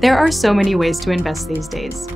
There are so many ways to invest these days.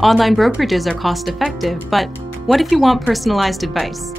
Online brokerages are cost effective, but what if you want personalized advice?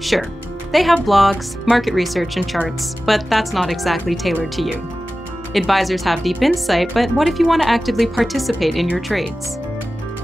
Sure, they have blogs, market research, and charts, but that's not exactly tailored to you. Advisors have deep insight, but what if you want to actively participate in your trades?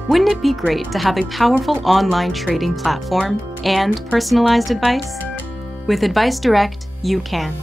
Wouldn't it be great to have a powerful online trading platform and personalized advice? With Advice Direct, you can.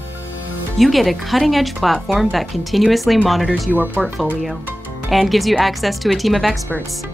You get a cutting edge platform that continuously monitors your portfolio and gives you access to a team of experts,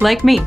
like me,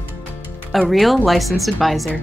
a real licensed advisor.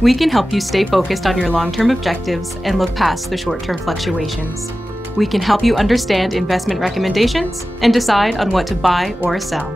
We can help you stay focused on your long term objectives and look past the short term fluctuations. We can help you understand investment recommendations and decide on what to buy or sell.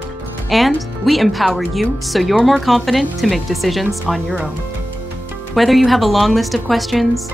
And we empower you so you're more confident to make decisions on your own. Whether you have a long list of questions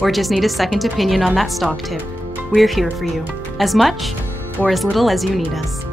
or just need a second opinion on that stock tip, we're here for you, as much or as little as you need us.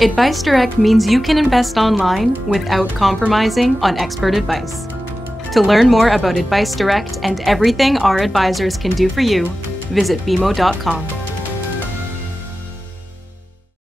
Advice Direct means you can invest online without compromising on expert advice. To learn more about Advice Direct and everything our advisors can do for you, visit bmo.com.